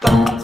Bye.